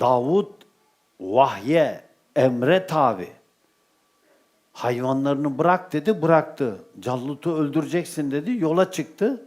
Davut vahye, emre tabi. Hayvanlarını bırak dedi, bıraktı. Callutu öldüreceksin dedi, yola çıktı.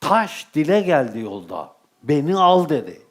Taş dile geldi yolda. Beni al dedi.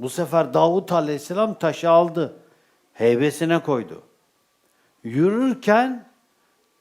Bu sefer Davut Aleyhisselam taşı aldı. Heybesine koydu. Yürürken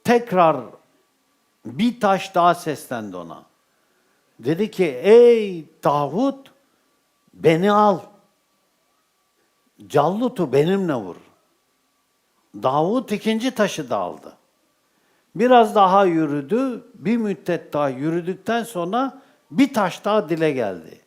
tekrar bir taş daha seslendi ona. Dedi ki ey Davut beni al. Callutu benimle vur. Davut ikinci taşı da aldı. Biraz daha yürüdü. Bir müddet daha yürüdükten sonra bir taş daha dile geldi.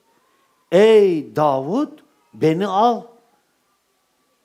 Ey Davut beni al.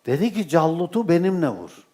Dedi ki Callut'u benimle vur.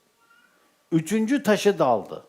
Üçüncü taşı da aldı.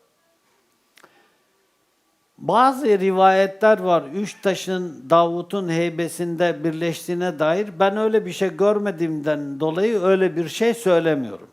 Bazı rivayetler var. Üç taşın Davut'un heybesinde birleştiğine dair. Ben öyle bir şey görmediğimden dolayı öyle bir şey söylemiyorum.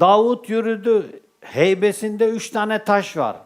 Davut yürüdü. Heybesinde üç tane taş var.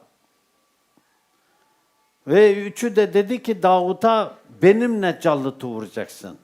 Ve üçü de dedi ki Davut'a benimle callıtı vuracaksın.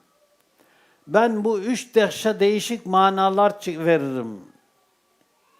Ben bu üç taşa değişik manalar veririm.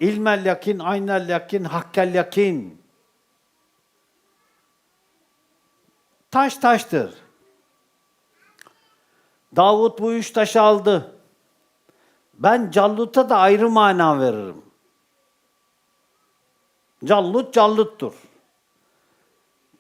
İlmel yakin, aynel yakin, hakkel yakin. Taş taştır. Davut bu üç taşı aldı. Ben Callut'a da ayrı mana veririm. Callut calluttur.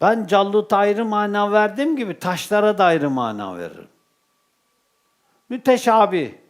Ben Callut'a ayrı mana verdiğim gibi taşlara da ayrı mana veririm. Müteşabih.